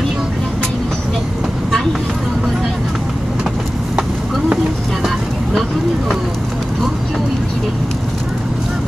ご利用くださいましてありがとうございますこの電車はのぞみ号東京行きです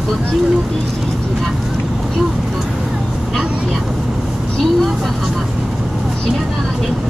ご注意の停車駅は京都名古屋新横浜品川です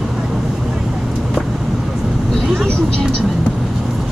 Ladies and gentlemen,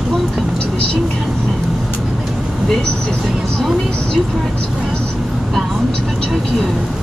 welcome to the Shinkansen. This is the Nozomi Super Express bound for Tokyo.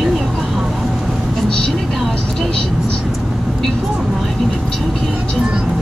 Shin Yokohama, and Shinagawa stations before arriving at Tokyo Junction.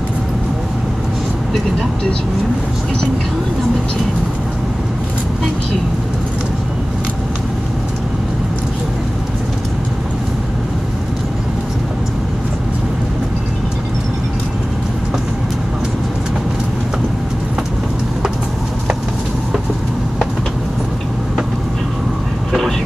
The conductor's room is in car number 10. Thank you.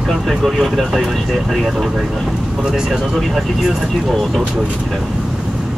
新幹線ご利用くださいましてありがとうございます。この電車のぞみ88号を東京行きです。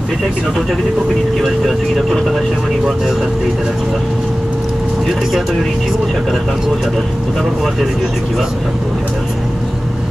電車駅の到着時刻につきましては次の京都発車後にご案内をさせていただきます。重席跡より1号車から3号車です。おタバコを忘れる重席は3号車です。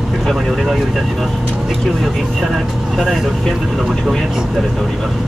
お客様にお願いをいたします。駅及び車内車内の危険物の持ち込みは禁止されております。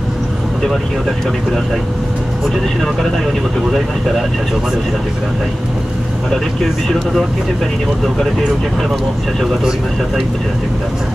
お手割り金を確かめください。持ち主のわからないお荷物ございましたら車掌までお知らせください。またデッキ及び後ろのドア付近床に荷物を置かれているお客様も車掌が通りました際お知らせください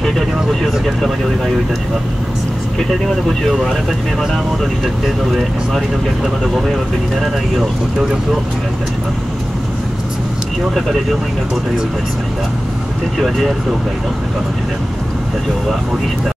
携帯電話ご使用のお客様にお願いをいたします携帯電話のご使用はあらかじめマナーモードに設定の上周りのお客様のご迷惑にならないようご協力をお願いいたします。新大阪で乗務員が交代をいたしました運転手は JR 東海の中町です車掌は森下